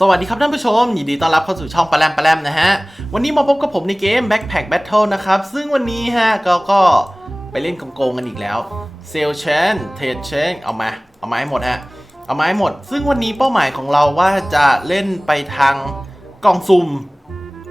สวัสดีครับท่านผู้ชม ยินดีต้อนรับเข้าสู่ช่องปลาแรมปลาแรมนะฮะ วันนี้มาพบกับผมในเกม Backpack Battle นะครับ ซึ่งวันนี้ฮะก็ก็ไปเล่นโกงๆกันอีกแล้วเซลเชนเทดเชนเอามา เอามาให้หมดฮะ เอามาให้หมด ซึ่งวันนี้เป้าหมายของเราว่าจะเล่นไปทางกล่องสุ่ม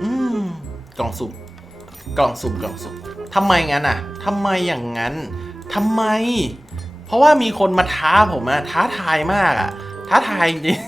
อืมกล่องสุ่มกล่องสุ่มกล่องสุ่มทำไมงั้นอะทำไมอย่างนั้นทำไม เพราะว่ามีคนมาท้าผมอะท้าทายมากอะท้าทายจริง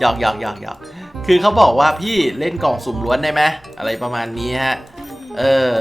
หยอกหยอกหยอกหยอกคือเขาบอกว่าพี่เล่นกล่องสุ่มล้วนได้ไหมอะไรประมาณนี้ฮะ เออ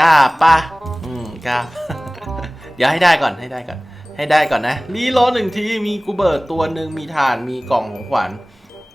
กล้าปะอืมกล้า เดี๋ยวให้ได้ก่อนให้ได้ก่อน ให้ได้ก่อนนะรีโหลดหนึ่งทีมีกูเบิร์ตตัวหนึ่งมีฐานมีกล่องของขวัญ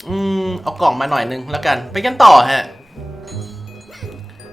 อืมเอากล่องมาหน่อยหนึงแล้วกัน ไปกันต่อฮะ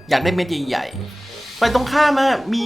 อยากได้เม็ดใหญ่ๆไปตรงข้ามอะมี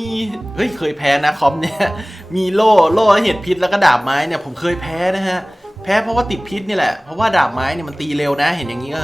เฮ้ยเคยแพ้นะคอมเนี่ย มีโล่โล่เห็ดพิษแล้วก็ดาบไม้เนี่ยผมเคยแพ้นะฮะแพ้เพราะว่าติดพิษนี่แหละ เพราะว่าดาบไม้เนี่ยมันตีเร็วนะ เห็นอย่างนี้ก็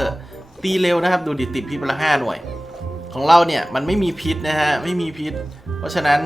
ตีเร็วนะครับ ดูดิติดพิษไปละห้าหน่วย ของเราเนี่ยมันไม่มีพิษนะฮะ ไม่มีพิษ เพราะฉะนั้น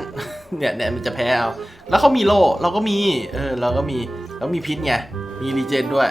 เนี่ยเนี่ยมันจะแพ้เอา แล้วเขามีโล่เราก็มี เออเราก็มีแล้วมีพิษไง มีรีเจนด้วย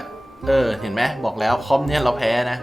เออ เห็นไหมบอกแล้วคอมเนี่ยเราแพ้นะ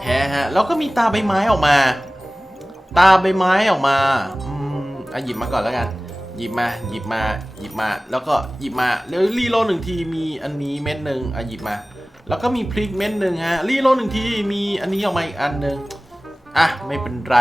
แพ้ฮะ แล้วก็มีตาใบไม้ออกมา ตาใบไม้ออกมา อืมอะหยิบมาก่อนแล้วกัน หยิบมาหยิบมาหยิบมาแล้วก็หยิบมาแล้วรีโลหนึ่งทีมีอันนี้เม็ดหนึ่งอะหยิบมา แล้วก็มีพริกเม็ดหนึ่งฮะรีโลหนึ่งทีมีอันนี้ออกมาอีกอันหนึ่งอะไม่เป็นไร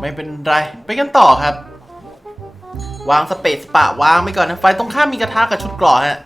ไม่เป็นไรไปกันต่อครับ วางสเปซปะวางไปก่อนนะไฟตรงข้ามมีกระทะกับชุดกราะฮะ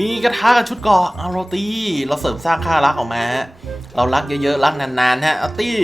มีกระทะกับชุดเกราะเอาเรตีเราเสริมสร้างค่ารักออกมาฮะเรารักเยอะๆรักนานๆฮะเอาตี้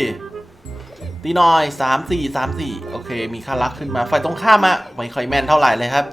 ตีน่อยสามสี่สามสี่โอเค มีค่ารักขึ้นมาฝ่ายตรงข้ามอะไม่ค่อยแม่นเท่าไหร่เลยครับ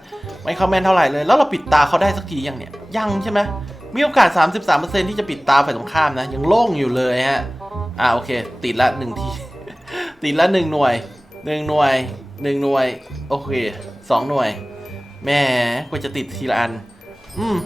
ไม่ค่อยแม่นเท่าไหร่เลย แล้วเราปิดตาเขาได้สักทียังเนี่ย ยังใช่ไหมมีโอกาส 33%ที่จะปิดตาฝ่ายตรงข้ามนะ ยังโล่งอยู่เลยฮะ อ่าโอเค ติดละหนึ่งที ติดละหนึ่งหน่วยหนึ่งหน่วยหนึ่งหน่วย โอเคสองหน่วยแหม่กว่าจะติดทีละอัน อืม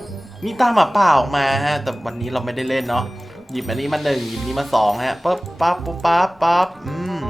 มีตาหมาป่าออกมาฮะ แต่วันนี้เราไม่ได้เล่นเนาะ หยิบอันนี้มาหนึ่งหยิบนี้มาสองฮะปั๊บปั๊บปุ๊บปั๊บปั๊บอืม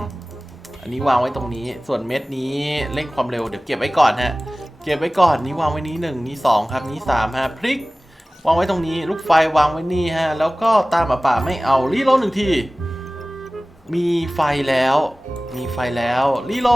อันนี้วางไว้ตรงนี้ ส่วนเม็ดนี้เร่งความเร็วเดี๋ยวเก็บไว้ก่อนฮะ เก็บไว้ก่อนนี้วางไว้นี้หนึ่งนี้สองครับนี้สามฮะพลิก วางไว้ตรงนี้ ลูกไฟวางไว้นี่ฮะ แล้วก็ตามป่าไม่เอารีโหลหนึ่งที มีไฟแล้ว มีไฟแล้วรีโหล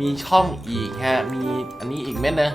มีช่องอีกฮะ มีอันนี้อีกเม็ดนึง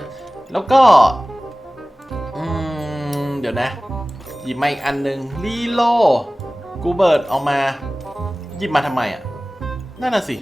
แล้วก็ อืม เดี๋ยวนะ หยิบมาอีกอันหนึ่งรีโลกูเบิร์ตเอามา หยิบมาทำไมอะนั่นน่ะสิ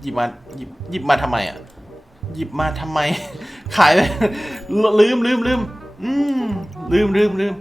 หยิบมาหยิบหยิบมาทำไมอะหยิบมาทำไม ขายไปลืมลืมลืมอืมลืมลืมลืม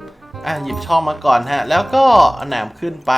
อะหยิบช่องมาก่อนฮะ แล้วก็หนามขึ้นไป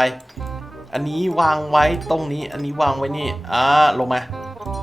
อันนี้วางไว้ตรงนี้ อันนี้วางไว้นี่อ่าลงมา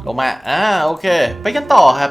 ลงมาอ่าโอเค ไปกันต่อครับ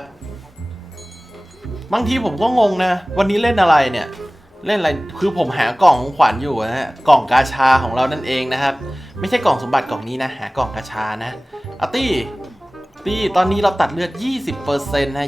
บางทีผมก็งงนะ วันนี้เล่นอะไรเนี่ย เล่นอะไร คือผมหากล่องของขวัญอยู่นะฮะ กล่องกาชาของเรานั่นเองนะครับ ไม่ใช่กล่องสมบัติกล่องนี้นะ หากล่องกาชานะอาตี้ตี้ตอนนี้เราตัดเลือด 20%นะ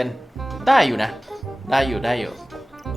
20%ได้อยู่นะ ได้อยู่ได้อยู่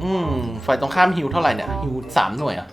อืมฝ่ายตรงข้ามฮิวเท่าไหร่เนี่ย ฮิวสามหน่วยอะ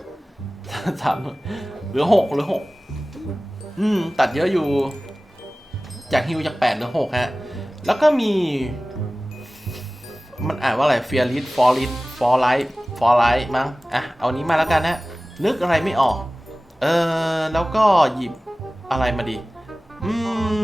สามหน่วยเหลือหกเหลือหกอืม ตัดเยอะอยู่ จากฮิวจากแปดเหลือหกฮะ แล้วก็มี มันอ่านว่าอะไรเฟียริสฟอริสฟอร์ไลท์ fearless forless forlight forlight มั้งอะเอานี้มาแล้วกันนะนึกอะไรไม่ออก เออแล้วก็หยิบอะไรมาดี อื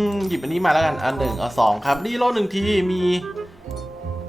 ม หยิบอันนี้มาแล้วกัน อันหนึ่งเอาสองครับดีโลหนึ่งทีมี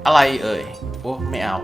อะไรเอ่ย โอ้ไม่เอา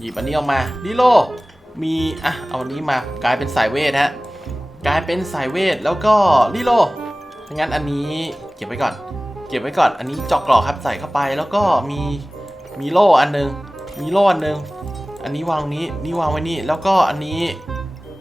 หยิบอันนี้ออกมาดีโล มีอะเอาอันนี้มากลายเป็นสายเวทฮะ กลายเป็นสายเวทแล้วก็ดีโลงั้นอันนี้เก็บไว้ก่อน เก็บไว้ก่อน อันนี้จอกกรอกครับใส่เข้าไปแล้วก็มีมีโล่อันหนึง มีโล่อันหนึง อันนี้วางนี้นี่วางไว้นี่แล้วก็อันนี้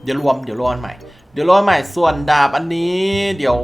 เดี๋ยวรวมเดี๋ยวรวมอันใหม่ เดี๋ยวรวมอันใหม่ส่วนดาบอันนี้ เดี๋ยว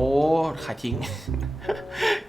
ขายทิ้ง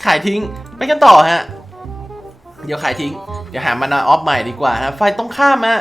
ขายทิ้งไปกันต่อฮะ เดี๋ยวขายทิ้ง เดี๋ยวหามานาออฟใหม่ดีกว่าฮะไฟตรงข้ามฮะ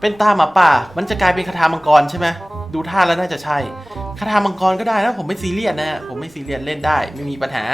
เป็นตาหมาป่า มันจะกลายเป็นคาถามังกรใช่ไหมดูท่าแล้วน่าจะใช่คาถามังกรก็ได้นะผมไม่ซีเรียสนะฮะผมไม่ซีเรียสเล่นได้ ไม่มีปัญหา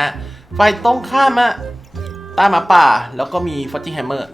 ไฟตรงข้ามฮะตาหมาป่า แล้วก็มีฟอร์จิงแฮมเมอร์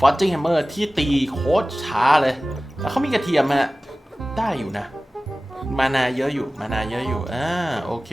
ฟอร์จิงแฮมเมอร์ที่ตีโคตรช้าเลย แล้วเขามีกระเทียมฮะได้อยู่นะ มานาเยอะอยู่ มานาเยอะอยู่ อ่า โอเค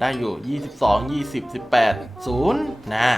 ได้อยู่ 22 20 18 0 นะ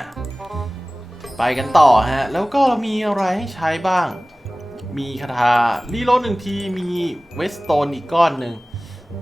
ไปกันต่อฮะ แล้วก็เรามีอะไรให้ใช้บ้าง มีคาถารีโลดหนึ่งที มีเวสโตนอีกก้อนหนึ่ง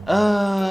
เออ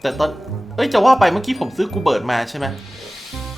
แต่ตอน เอ้ย จะว่าไปเมื่อกี้ผมซื้อกูเบิร์ดมาใช่ไหม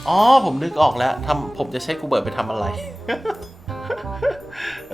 อ๋อ ผมนึกออกแล้วทำผมจะใช้กูเบิร์ดไปทำอะไร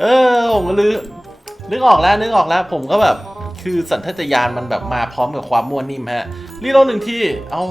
เออ ผมก็ลืมนึกออกแล้ว นึกออกแล้ว ผมก็แบบ คือสัญชาตญาณมันแบบมาพร้อมกับความม่วนนิ่มฮะ รีโลหนึ่งที่ เอา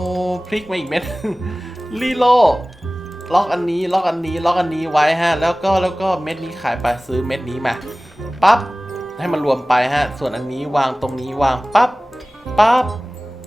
พริกมาอีกเม็ด รีโลล็อกอันนี้ ล็อกอันนี้ ล็อกอันนี้ไว้ฮะ แล้วก็ แล้วก็เม็ดนี้ขายไปซื้อเม็ดนี้มา ปั๊บ ให้มันรวมไปฮะ ส่วนอันนี้วางตรงนี้วาง ปั๊บ ปั๊บ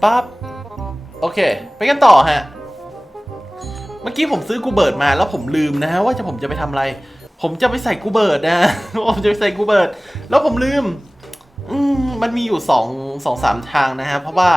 ปั๊บ โอเค ไปกันต่อฮะ มื่อกี้ผมซื้อกูเบิร์ดมาแล้วผมลืมนะฮะว่าจะผมจะไปทำอะไร ผมจะไปใส่กูเบิร์ดนะผมจะไปใส่กูเบิร์ดแล้วผมลืมอมมันมีอยู่สองสองสามทางนะฮะ เพราะว่า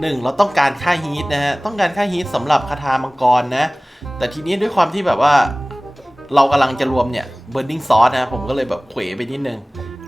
หนึ่งเราต้องการค่าฮีทนะฮะ ต้องการค่าฮีทสำหรับคาถามังกรนะ แต่ทีนี้ด้วยความที่แบบว่า เรากำลังจะรวมเนี่ยเบิร์ดดิ้งซอสนะผมก็เลยแบบเขวไปนิดนึง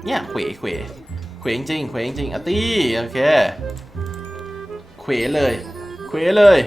เนี่ยเขวเขวเขวจริงเขวจริงอะตี้โอเคเขวเลยเขวเลย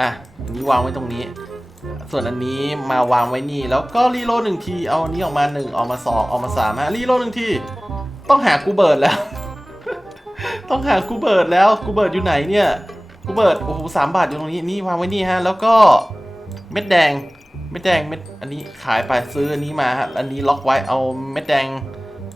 อะอันนี้วางไว้ตรงนี้ ส่วนอันนี้มาวางไว้นี่ แล้วก็รีโหลหนึ่งที เอาอันนี้ออกมาหนึ่งออกมาสองออกมาสามฮะรีโหลหนึ่งที ต้องหากูเบิร์ดแล้ว ต้องหากูเบิร์ดแล้วกูเบิร์ดอยู่ไหนเนี่ยกูเบิร์ดโอ้โหสามบาทอยู่ตรงนี้นี่วางไว้นี่ฮะ แล้วก็เม็ดแดงเม็ดแดงเม็ดอันนี้ขายไปซื้ออันนี้มาฮะอันนี้ล็อกไว้เอาเม็ดแดง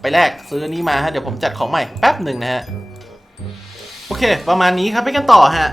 ไปแลกซื้อนี้มาฮะเดี๋ยวผมจัดของใหม่แป๊บหนึ่งนะฮะ โอเค ประมาณนี้ครับไปกันต่อฮะ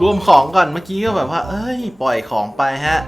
รวมของก่อนเมื่อกี้ก็แบบว่า เอ้ย ปล่อยของไปฮะ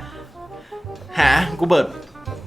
หา กูเบิร์ด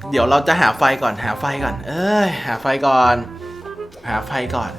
เดี๋ยวเราจะหาไฟก่อน หาไฟก่อน เอ้ย หาไฟก่อน หาไฟก่อน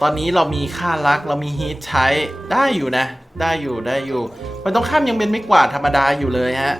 ตอนนี้เรามีค่ารัก เรามีฮีทใช้ ได้อยู่นะ ได้อยู่ ได้อยู่ มันต้องข้ามยังเป็นไม่กวาดธรรมดาอยู่เลยฮะ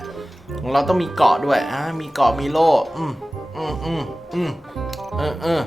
เราต้องมีเกาะด้วย อ่า มีเกาะ มีโล่ อืมอืมอืมอืมเออเออ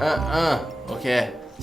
เออเออโอเค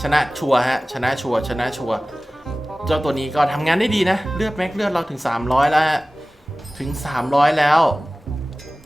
ชนะชัวฮะ ชนะชัวชนะชัว เจ้าตัวนี้ก็ทำงานได้ดีนะ เลือดแม็กเลือดเราถึง 300 แล้ว ถึง 300 แล้ว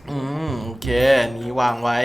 อืม โอเค นี้วางไว้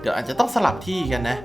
เดี๋ยวอาจจะต้องสลับที่กันนะ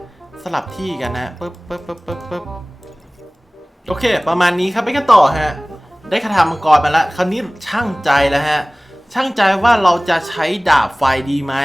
สลับที่กันนะปึ๊บปึ๊บปึ๊บปึ๊บปึ๊บโอเค ประมาณนี้ครับไปกันต่อฮะ ได้คาถามังกรมาแล้วคราวนี้ช่างใจแล้วฮะ ช่างใจว่าเราจะใช้ดาบไฟดีไหม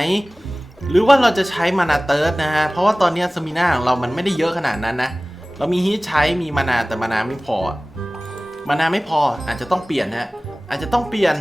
หรือว่าเราจะใช้มานาเติร์ดนะฮะ เพราะว่าตอนนี้สมิน่าของเรามันไม่ได้เยอะขนาดนั้นนะ เรามีฮีทใช้มีมานาแต่มานาไม่พอ มานาไม่พออาจจะต้องเปลี่ยนฮะอาจจะต้องเปลี่ยน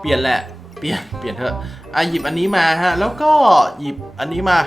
เปลี่ยนแหละ เปลี่ยนเปลี่ยนเถอะอะหยิบอันนี้มาฮะแล้วก็หยิบอันนี้มา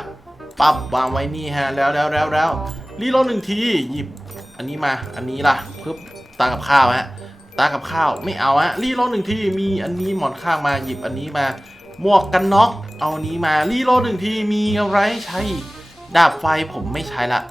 ปับวางไว้นี่ฮะแล้วแล้วแล้วแล้วรีโหลดหนึ่งทีหยิบอันนี้มาอันนี้ล่ะปึ๊บตากับข้าวฮะตากับข้าวไม่เอาฮะรีโหลดหนึ่งทีมีอันนี้หมอนข้างมาหยิบอันนี้มาหมวกกันน็อกเอาอันนี้มารีโหลดหนึ่งทีมีอะไรใช้ดาบไฟผมไม่ใช้ละ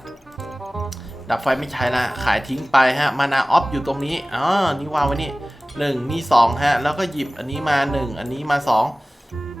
ดับไฟไม่ใช้ละขายทิ้งไปฮะ มานาออฟอยู่ตรงนี้อ๋อนี่วางไว้นี่หนึ่งนี่สองฮะ แล้วก็หยิบอันนี้มาหนึ่งอันนี้มาสอง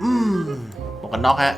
อืมหมวกกันน็อกฮะ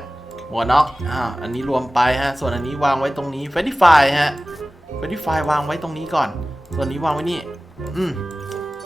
หมวกกันน็อกอ่าอันนี้รวมไปฮะ ส่วนอันนี้วางไว้ตรงนี้เฟรดี้ไฟฮะเฟรดี้ไฟวางไว้ตรงนี้ก่อน ส่วนนี้วางไว้นี่ อืม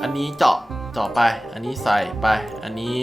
อันนี้เจาะเจาะไป อันนี้ใส่ไป อันนี้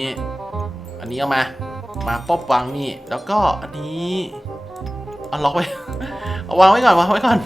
อันนี้เอามา มาป๊อบวางนี่ แล้วก็อันนี้เอาล็อกไว้ เอาวางไว้ก่อนวางไว้ก่อน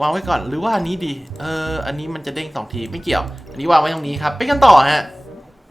วางไว้ก่อนหรือว่าอันนี้ดี เออ อันนี้มันจะเด้งสองทีไม่เกี่ยว อันนี้วางไว้ตรงนี้ครับ ไปกันต่อฮะ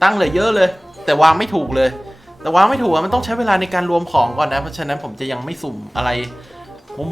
ตั้งเลยเยอะเลย แต่วางไม่ถูกเลย แต่วางไม่ถูกอะมันต้องใช้เวลาในการรวมของก่อนนะ เพราะฉะนั้นผมจะยังไม่สุ่มอะไร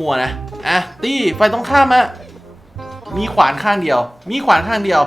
มัวๆนะ อะ ตีไฟตรงข้ามอะมีขวานข้างเดียว มีขวานข้างเดียว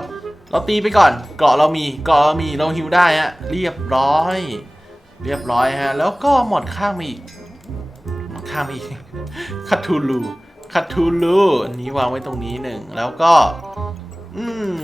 เราตีไปก่อน เกาะเรามี เกาะเรามี เราฮิวได้ฮะ เรียบร้อย เรียบร้อยฮะ แล้วก็หมดข้างมาอีก หมดข้างมาอีกคาทูลู คาทูลูอันนี้วางไว้ตรงนี้หนึ่ง แล้วก็ อืม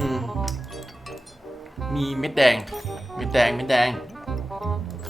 มีเม็ดแดง เม็ดแดง เม็ดแดง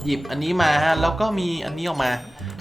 หยิบอันนี้มาฮะ แล้วก็มีอันนี้ออกมา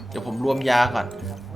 เดี๋ยวผมรวมยาก่อน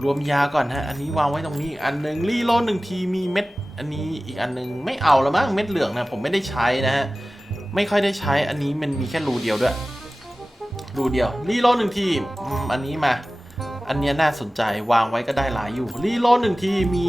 รวมยาก่อนฮะ อันนี้วางไว้ตรงนี้ อันหนึ่งรีโลหนึ่งทีมีเม็ด อันนี้อีกอันหนึ่งไม่เอาแล้วมั้ง เม็ดเหลืองนะผมไม่ได้ใช้นะฮะ ไม่ค่อยได้ใช้ อันนี้มันมีแค่รูเดียวด้วย รูเดียว รีโลหนึ่งทีอันนี้มา อันเนี้ยน่าสนใจวางไว้ก็ได้หลายอยู่ รีโลดหนึ่งทีมี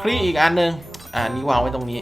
คลีอีกอันหนึ่งอ่าอันนี้วางไว้ตรงนี้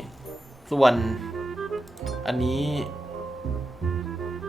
ส่วนอันนี้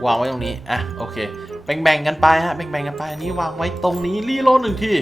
วางไว้ตรงนี้อะโอเค แบ่งๆกันไปฮะแบ่งๆกันไปอันนี้วางไว้ตรงนี้รีโลดหนึ่งที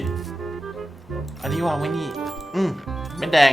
อันนี้วางไว้นี่ อืมไม่แดง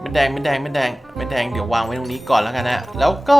ไม่แดงไม่แดงไม่แดงไม่แดงเดี๋ยววางไว้ตรงนี้ก่อนแล้วกันฮะแล้วก็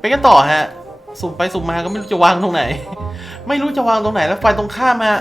ไปกันต่อฮะสุ่มไปสุ่มมาก็ไม่รู้จะวางตรงไหน ไม่รู้จะวางตรงไหนแล้วไฟตรงข้ามมา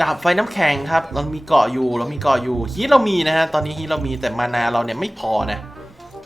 ดาบไฟน้ำแข็งครับ เรามีเกาะอยู่เรามีเกาะอยู่ฮีเรามีนะฮะตอนนี้ฮีเรามีแต่มานาเราเนี่ยไม่พอนะ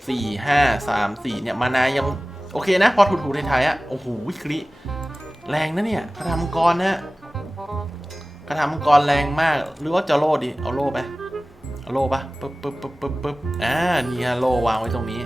สี่ห้าสามสี่เนี่ยมานายังโอเคนะ พอถูๆไทยๆอะโอ้โหวิคริแรงนะเนี่ยกระทำมังกรนะฮะกระทำมังกรแรงมาก หรือว่าจะโล่ดีเอาโล่ไหมเอาโล่ปะปึ๊บปึ๊บปึ๊บปึ๊บปึ๊บอ่านี่ฮะโลวางไว้ตรงนี้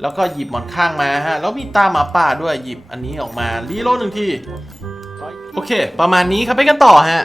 แล้วก็หยิบหมอนข้างมาฮะแล้วมีตาหมาป่าด้วยหยิบอันนี้ออกมารีโลดหนึ่งทีโอเค ประมาณนี้ครับไปกันต่อฮะ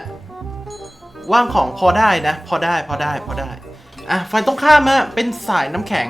ว่างของพอได้นะ พอได้พอได้พอได้อะไฟตรงข้ามฮะเป็นสายน้ำแข็ง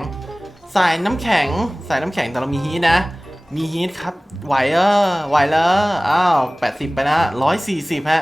สายน้ำแข็ง สายน้ำแข็งแต่เรามีฮีทนะ มีฮีทครับไหวเออไหวแล้วอ้าว80ไปนะ140ฮะ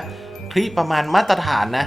คลิปประมาณมาตรฐานนะ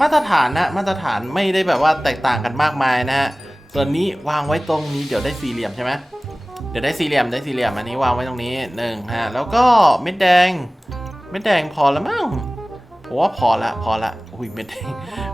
มาตรฐานนะมาตรฐานไม่ได้แบบว่าแตกต่างกันมากมายนะฮะส่วนนี้วางไว้ตรงนี้เดี๋ยวได้สี่เหลี่ยมใช่ไหมเดี๋ยวได้สี่เหลี่ยมได้สี่เหลี่ยมอันนี้วางไว้ตรงนี้หนึ่งฮะแล้วก็เม็ดแดง เม็ดแดงพอแล้วมั้ง ผมว่าพอละพอละอุ้ยเม็ด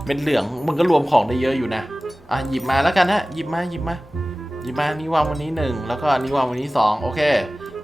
เม็ดเหลืองมันก็รวมของได้เยอะอยู่นะอะหยิบมาแล้วกันนะหยิบมาหยิบมาหยิบมานนี้วางวันนี้หนึ่งแล้วก็อันนี้วางวันนี้สองโอเค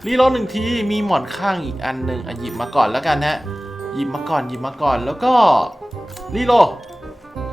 รีโหลดหนึ่งทีมีหมอนข้างอีกอันหนึ่งอะหยิบมาก่อนแล้วกันนะหยิบมาก่อนหยิบมาก่อนแล้วก็รีโหลด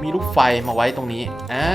มีลูกไฟมาไว้ตรงนี้อ่า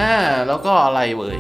แล้วก็อะไรเว้ย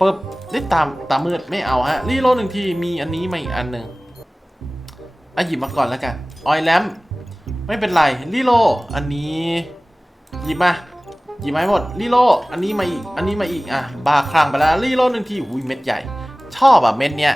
ปึ๊บได้ตามตามมืดไม่เอาฮะรีโหลดหนึ่งทีมีอันนี้มาอีกอันหนึ่งอะหยิบมาก่อนแล้วกันออยแลม ไม่เป็นไรรีโล อันนี้หยิบมาหยิบมาให้หมดรีโล อันนี้มาอีก อันนี้มาอีกอะบาคลังไปแล้วรีโลหนึ่งทีอุ้ยเม็ดใหญ่ ชอบอะเม็ดเนี้ย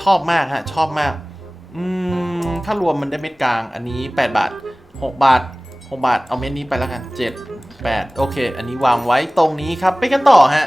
ชอบมากฮะชอบมากอืมถ้ารวมมันได้เม็ดกลาง อันนี้ 8 บาท 6 บาท 6 บาทเอาเม็ดนี้ไปแล้วกัน 7 8 โอเค อันนี้วางไว้ตรงนี้ครับ ไปกันต่อฮะ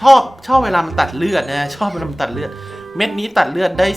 ชอบชอบเวลามันตัดเลือดนะชอบเวลามันตัดเลือด เม็ดนี้ตัดเลือดได้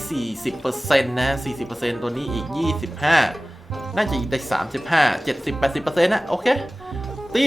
40%นะ40%ตัวนี้อีก 25 น่าจะอีกได้35 70 80%นต์นะโอเค ตี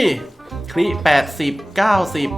ครี80 90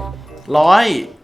100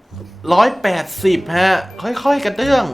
180ฮะ ค่อยๆ กระเตื้อง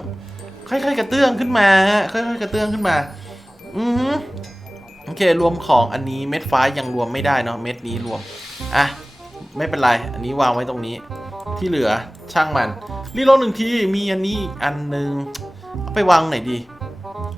ค่อยๆ กระเตื้องขึ้นมาฮะ ค่อยๆ กระเตื้องขึ้นมา อือฮึโอเค รวมของอันนี้เม็ดฟ้ายังรวมไม่ได้เนาะ เม็ดนี้รวม อะ ไม่เป็นไร อันนี้วางไว้ตรงนี้ ที่เหลือช่างมัน รีโหลดหนึ่งที มีอันนี้อันหนึ่งเอาไปวางไหนดี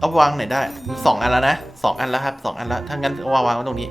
เอาวางไหนได้มีสองอันแล้วนะสองอันแล้วครับสองอันแล้วถ้างั้นวางไว้ตรงนี้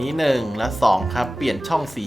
นี้หนึ่งและสองครับ เปลี่ยนช่องสี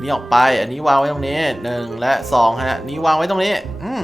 นี้ออกไป อันนี้วางไว้ตรงนี้หนึ่งและสองฮะ นี้วางไว้ตรงนี้ อืม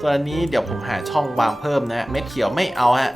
ส่วนอันนี้เดี๋ยวผมหาช่องวางเพิ่มนะ เม็ดเขียวไม่เอาฮะ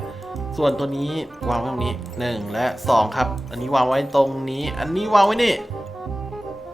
ส่วนตัวนี้วางไว้ตรงนี้หนึ่งและสองครับ อันนี้วางไว้ตรงนี้ อันนี้วางไว้นี่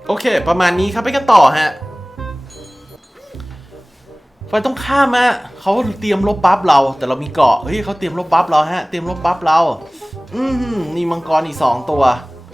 โอเค ประมาณนี้ครับไปกันต่อฮะ ไฟต้องข้ามฮะเขาเตรียมลบบัฟเรา แต่เรามีเกาะเฮ้ยเขาเตรียมลบบัฟเราฮะเตรียมลบบัฟเรา อืมนี่มังกรอีกสองตัว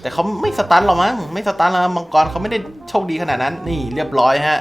แต่เขาไม่สตันเรามั้งไม่สตันเรามังกรเขาไม่ได้โชคดีขนาดนั้น นี่เรียบร้อยฮะ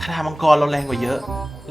คาถามังกรเราแรงกว่าเยอะ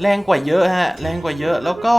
แรงกว่าเยอะฮะ แรงกว่าเยอะแล้วก็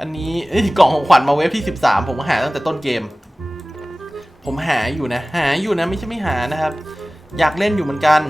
อันนี้เอ้กล่องของขวัญมาเวฟที่ 13 ผมหาตั้งแต่ต้นเกม ผมหาอยู่นะ หาอยู่นะไม่ใช่ไม่หานะครับ อยากเล่นอยู่เหมือนกัน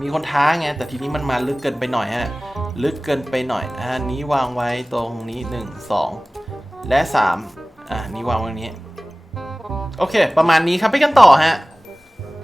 มีคนท้าไงแต่ทีนี้มันมาลึกเกินไปหน่อยฮะลึกเกินไปหน่อยอ่านี้วางไว้ตรงนี้ 1 2 และ 3 อ่านี้วางไว้ตรงนี้ โอเค ประมาณนี้ครับไปกันต่อฮะ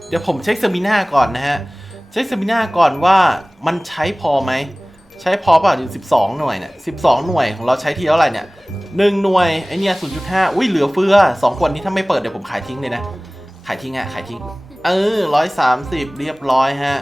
เดี๋ยวผมเช็คเซมิน่าก่อนนะฮะ เช็คเซมิน่าก่อนว่ามันใช้พอไหม ใช้พอเปล่าอยู่ 12 หน่วยเนี่ย 12 หน่วยของเราใช้ทีเท่าไหร่เนี่ย 1 หน่วยไอเนี่ย 0.5 อุ้ยเหลือเฟือ2ขวดนี้ถ้าไม่เปิดเดี๋ยวผมขายทิ้งเลยนะ ขายทิ้งอะขายทิ้ง เออร้อยสามสิบเรียบร้อยฮะ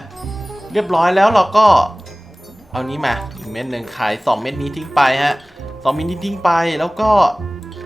เรียบร้อยแล้วเราก็เอานี้มาอีกเม็ดหนึ่งขาย 2 เม็ดนี้ทิ้งไปฮะสองเม็ดนี้ทิ้งไปแล้วก็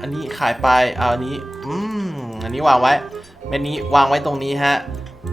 อันนี้ขายไปเอาอันนี้อืมอันนี้วางไว้ เม็ดนี้วางไว้ตรงนี้ฮะ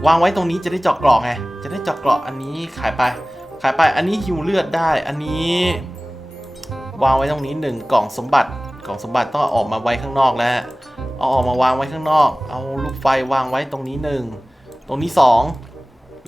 วางไว้ตรงนี้จะได้เจาะกราะไงจะได้เจาะกราะอันนี้ขายไป ขายไปอันนี้หิวเลือดได้ อันนี้ วางไว้ตรงนี้หนึ่งกล่องสมบัติกล่องสมบัติต้องออกมาไว้ข้างนอกแล้ว เอาออกมาวางไว้ข้างนอก เอาลูกไฟวางไว้ตรงนี้หนึ่งตรงนี้สอง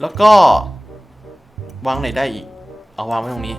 แล้วก็ วางไหนได้อีก เอาวางไว้ตรงนี้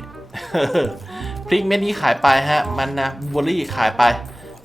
พริกเม็ดนี้ขายไปฮะ มันนะบูเบอรี่ขายไป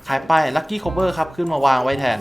ขายไปลัคกี้โคเบอร์ครับ ขึ้นมาวางไว้แทน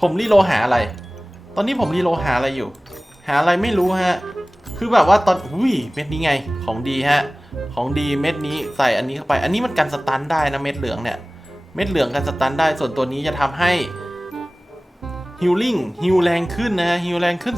ผมรีโลหาอะไร ตอนนี้ผมรีโลหาอะไรอยู่ หาอะไรไม่รู้ฮะ คือแบบว่าตอนอุ้ยเม็ดนี้ไง ของดีฮะ ของดีเม็ดนี้ใส่อันนี้เข้าไป อันนี้มันกันสตันได้นะเม็ดเหลืองเนี่ย เม็ดเหลืองกันสตันได้ ส่วนตัวนี้จะทำให้ฮิลลิ่งฮิลแรงขึ้นนะฮะฮิลแรงขึ้น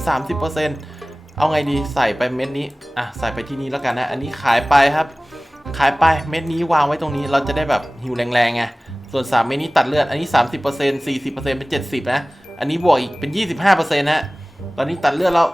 30% เอาไงดีใส่ไปเม็ดนี้อะใส่ไปที่นี่แล้วกันนะ อันนี้ขายไปครับ ขายไปเม็ดนี้วางไว้ตรงนี้เราจะได้แบบฮิลแรงๆไงส่วน 3 เม็ดนี้ตัดเลือดอันนี้ 30% 40%เป็น 70 นะ อันนี้บวกอีกเป็น 25%ฮะตอนนี้ตัดเลือดแล้ว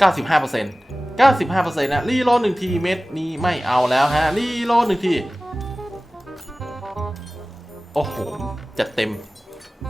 95% 95%นะรีโลหนึ่งทีเม็ดนี้ไม่เอาแล้วฮะรีโลหนึ่งทีโอ้โหจัดเต็ม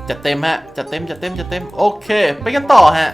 จัดเต็มฮะจัดเต็มจัดเต็มจัดเต็มโอเค ไปกันต่อฮะ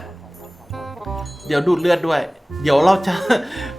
เดี๋ยวดูดเลือดด้วย เดี๋ยวเราจะ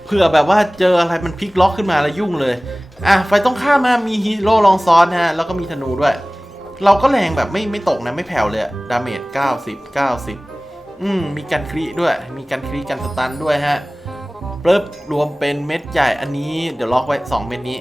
เผื่อแบบว่าเจออะไรมันพลิกล็อกขึ้นมาแล้วยุ่งเลย อะไฟต้องข้ามมามีฮีโร่ลองซ้อนฮะ แล้วก็มีธนูด้วย เราก็แรงแบบไม่ไม่ตกนะไม่แผ่วเลยดาเมจ90 90 อืมมีการครีด้วย มีการครีกันสตันด้วยฮะปึ๊บรวมเป็นเม็ดใหญ่อันนี้เดี๋ยวล็อกไว้ 2 เม็ดนี้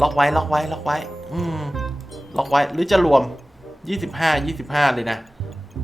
ล็อกไว้ล็อกไว้ล็อกไว้ อืมล็อกไว้หรือจะรวม 25 25 เลยนะ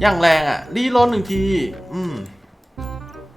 อย่างแรงอะ่ะรีโหลดหนึ่งที อืม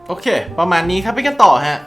โอเค ประมาณนี้ครับไปกันต่อฮะ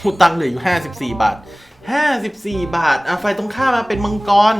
หูตังค์เหลืออยู่ 54 บาท 54 บาทอะไฟตรงข้ามมาเป็นมังกร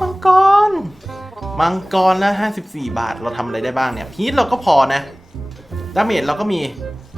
มังกร มังกรแล้ว54 บาท เราทำอะไรได้บ้างเนี่ยฮีทเราก็พอนะ ดาเมจเราก็มี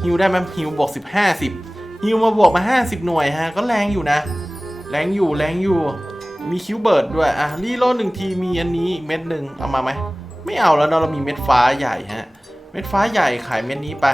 ฮิวได้ไหมฮิวบวก 10 50ฮิวมาบวกมา 50 หน่วยฮะ ก็แรงอยู่นะ แรงอยู่แรงอยู่ มีคิวเบิร์ดด้วย อะ รีโหลดหนึ่งทีมีอันนี้อีกเม็ดหนึ่งเอามาไหม ไม่เอาแล้วเนอะเรามีเม็ดฟ้าใหญ่ฮะ เม็ดฟ้าใหญ่ขายเม็ดนี้ไป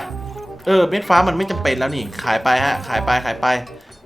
เออเม็ดฟ้ามันไม่จำเป็นแล้วนี่ ขายไปฮะ ขายไปขายไป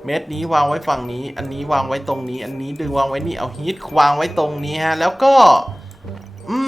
เม็ดนี้วางไว้ฝั่งนี้ อันนี้วางไว้ตรงนี้ อันนี้ดึงวางไว้นี่ เอาฮีทวางไว้ตรงนี้ฮะ แล้วก็ อื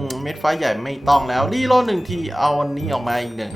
ม เม็ดฟ้าใหญ่ไม่ต้องแล้วรีโลหนึ่งที เอาอันนี้ออกมาอีกหนึ่ง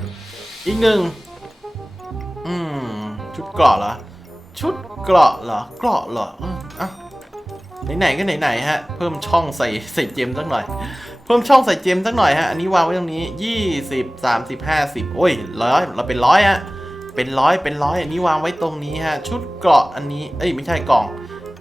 อีกหนึ่ง อืม ชุดเกราะเหรอ ชุดเกราะเหรอ เกราะเหรออะไหนๆก็ไหนๆฮะ เพิ่มช่องใส่ใส่เจมสักหน่อย เพิ่มช่องใส่เจมสักหน่อยฮะ อันนี้วางไว้ตรงนี้ยี่สิบสามสิบห้าสิบโอ้ยร้อยเราเป็นร้อยฮะ เป็นร้อยเป็นร้อยอันนี้วางไว้ตรงนี้ฮะ ชุดเกราะอันนี้ เอ้ยไม่ใช่กล่อง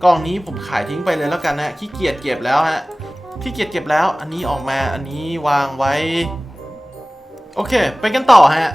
กล่องนี้ผมขายทิ้งไปเลยแล้วกันนะขี้เกียจเก็บแล้วฮะ ขี้เกียจเก็บแล้ว อันนี้ออกมา อันนี้วางไว้ โอเค ไปกันต่อฮะ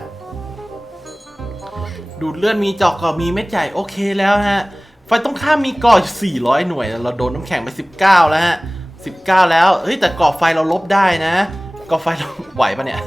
ดูดเลือดมีจอกก็มีเม็ดใหญ่โอเคแล้วฮะ ไฟต้องข้ามมีก่อ400 หน่วย เราโดนน้ำแข็งไป 19 แล้วฮะ 19 แล้ว เฮ้ยแต่ก่อบไฟเราลบได้นะก่อบไฟเราไหวปะเนี่ย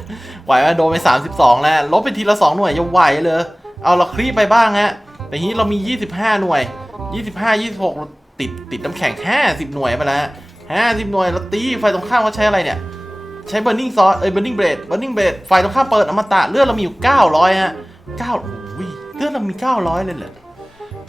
ไหวปะโดนไป 32 แล้ว ลบไปทีละ 2 หน่วยยังไหวเลย เอาเราคลี่ไปบ้างฮะ แต่ทีนี้เรามี 25 หน่วย 25 26เราติดติดน้ำแข็ง 50 หน่วยไปแล้วฮะ50 หน่วยเราตีไฟตรงข้ามเขาใช้อะไรเนี่ย ใช้ burning sauce เอ้ย burning blade burning blade ไฟตรงข้ามเปิดอมตะเลือดเรามีอยู่ 900 ฮะ9อุ้ยเลือดเรามี 900 เลยเหรอ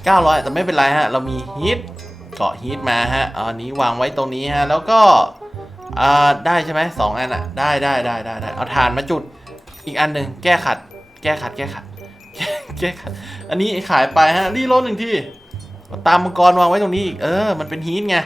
900 แต่ไม่เป็นไรฮะ เรามีฮีท เกาะฮีทมาฮะอาอันนี้วางไว้ตรงนี้ฮะ แล้วก็อ่าได้ใช่ไหมสองอันอะได้ได้ได้ได้ได้เอาถ่านมาจุดอีกอันหนึ่งแก้ขัด แก้ขัดแก้ขัด แก้ขัด อันนี้ขายไปฮะรีโหลดหนึ่งที่ตามมังกรวางไว้ตรงนี้อีกเออมันเป็นฮีทไง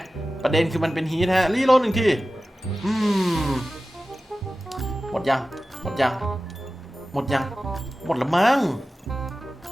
ประเด็นคือมันเป็นฮีทฮะรีโหลดหนึ่งที่อืมหมดยังหมดยัง หมดยัง หมดละมั้ง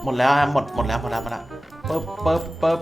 หมดแล้วฮะหมดหมดแล้วหมดแล้วหมดแล้วปึ๊บปึ๊บปึ๊บ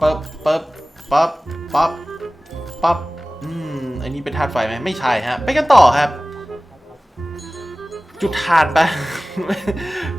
ปึ๊บปึ๊บปั๊บปั๊บปั๊บอืมอันนี้เป็นธาตุไฟไหมไม่ใช่ฮะ ไปกันต่อครับ จุดถ่านไป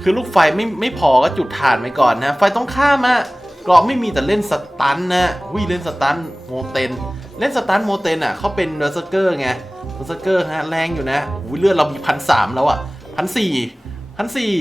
คือลูกไฟไม่ไม่พอก็จุดถ่านไปก่อนนะไฟต้องข้ามอะกรอบไม่มีแต่เล่นสตันนะวิเล่นสตันโมเตน เล่นสตันโมเตนอะเขาเป็นเรสเกอร์ไงเรสเกอร์ฮะแรงอยู่นะวิเลือดเรามีพันสามแล้วอะพันสี่พันสี่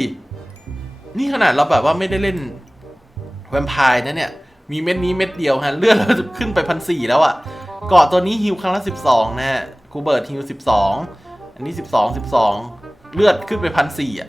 นี่ขนาดเราแบบว่าไม่ได้เล่นแวมไพร์นะเนี่ย มีเม็ดนี้เม็ดเดียวฮะ เลือดเราจะขึ้นไปพันสี่แล้วอะเกาะตัวนี้ฮิวครั้งละสิบสองนะฮะคูเบิร์ตฮิวสิบสองอันนี้สิบสองสิบสองเลือดขึ้นไปพันสี่อะ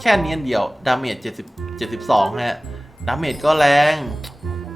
แค่นี้อันเดียว ดาเมจเจ็ดสิบเจ็ดสิบสองฮะ ดาเมจก็แรง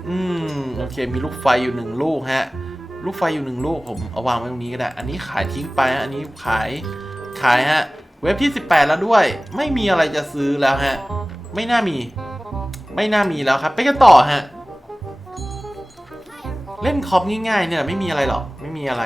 อืม โอเค มีลูกไฟอยู่หนึ่งลูกฮะ ลูกไฟอยู่หนึ่งลูกผมเอาวางไว้ตรงนี้ก็ได้ อันนี้ขายทิ้งไปอันนี้ขาย ขายฮะ เว็บที่ 18 แล้วด้วย ไม่มีอะไรจะซื้อแล้วฮะ ไม่น่ามี ไม่น่ามีแล้วครับ ไปกันต่อฮะ เล่นคอมง่ายๆเนี่ยไม่มีอะไรหรอกไม่มีอะไร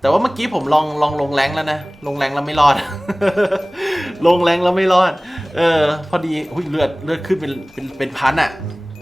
แต่ว่าเมื่อกี้ผมลองลองลงแรงแล้วนะลงแรงแล้วไม่รอด ลงแรงแล้วไม่รอด เออ พอดีอุ้ยเลือดเลือดขึ้นเป็นเป็นเป็นพันอะ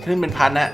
ขึ้นเป็นพันอะ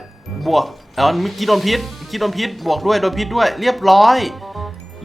บวกเอาเมื่อกี้โดนพิษเมื่อกี้โดนพิษบวกด้วยโดนพิษด้วย เรียบร้อย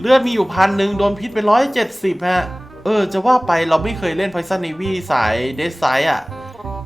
เลือดมีอยู่พันหนึ่งโดนพิษไปร้อยเจ็ดสิบฮะเออ จะว่าไปเราไม่เคยเล่น Poison Navy สายเดซไซอะ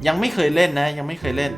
ยังไม่เคยเล่นนะ ยังไม่เคยเล่น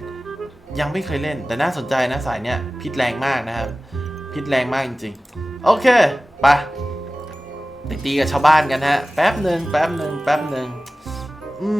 ยังไม่เคยเล่น แต่น่าสนใจนะสายเนี้ยพิษแรงมากนะครับ พิษแรงมากจริงๆ โอเคไปไปตีกับชาวบ้านกันฮะ แป๊บหนึ่งแป๊บหนึ่งแป๊บหนึ่งอื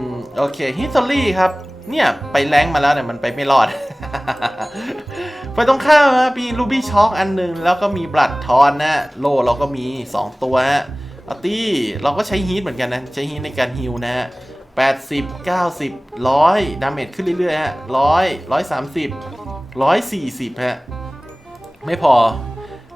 ม โอเคฮิสตอรี่ครับ เนี่ย ไปแรงมาแล้วเนี่ย มันไปไม่รอด ไปตรงข้ามฮะมีลูบี้ช็อคอันหนึ่งแล้วก็มีบลัดทอนนะ โลเราก็มี 2 ตัวฮะอตี้เราก็ใช้ฮีทเหมือนกันนะ ใช้ฮีทในการฮิลนะฮะ 80 90 100 ดาเมจขึ้นเรื่อยๆฮะ100 130 140 ฮะ ไม่พอ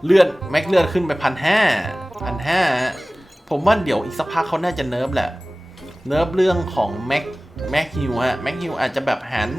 เลือดแม็กเลือดขึ้นไปพันห้าพันห้าผมว่าเดี๋ยวอีกสักพักเขาน่าจะเนิร์ฟแหละ เนิร์ฟเรื่องของแม็กแม็กฮิวฮะแม็กฮิวอาจจะแบบหัน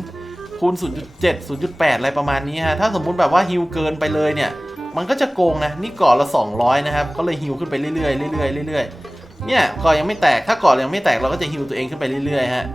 คูณ 0.7 0.8 อะไรประมาณนี้ฮะ ถ้าสมมุติแบบว่าฮิวเกินไปเลยเนี่ย มันก็จะโกงนะ นี่ก่อนละ 200 นะครับ ก็เลยฮิวขึ้นไปเรื่อยๆเรื่อยๆเรื่อยๆ เนี่ยก่อยังไม่แตกถ้าก่อนยังไม่แตกเราก็จะฮิวตัวเองขึ้นไปเรื่อยๆฮะ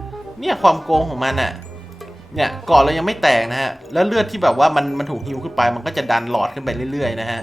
เนี่ยความโกงของมันอะเนี่ยก่อนเรายังไม่แตกนะฮะแล้วเลือดที่แบบว่ามันมันถูกฮิวขึ้นไป มันก็จะดันหลอดขึ้นไปเรื่อยๆนะฮะ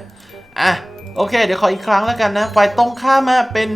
อะโอเค เดี๋ยวขออีกครั้งแล้วกันนะฝ่ายตรงข้ามมาเป็น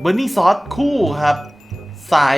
เบอร์นี่ซอสคู่ครับสาย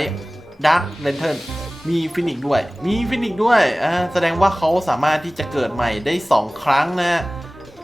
ดักเลนเทิร์นมีฟินิกด้วย มีฟินิกด้วยอ่าแสดงว่าเขาสามารถที่จะเกิดใหม่ได้ 2 ครั้งนะ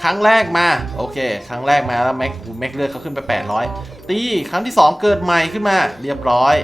ครั้งแรกมาโอเค ครั้งแรกมาแล้วแม็กแม็กเลือดเขาขึ้นไป 800 ตีครั้งที่ 2 เกิดใหม่ขึ้นมาเรียบร้อย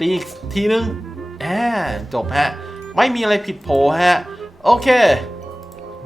ตีอีกทีนึงอ่าจบฮะ ไม่มีอะไรผิดโผฮะ โอเค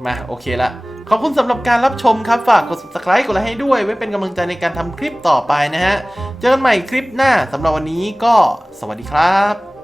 มาโอเคละขอบคุณสำหรับการรับชมครับ ฝากกด subscribe กดไลค์ให้ด้วย ไว้เป็นกำลังใจในการทำคลิปต่อไปนะฮะ เจอกันใหม่คลิปหน้าสำหรับวันนี้ก็สวัสดีครับ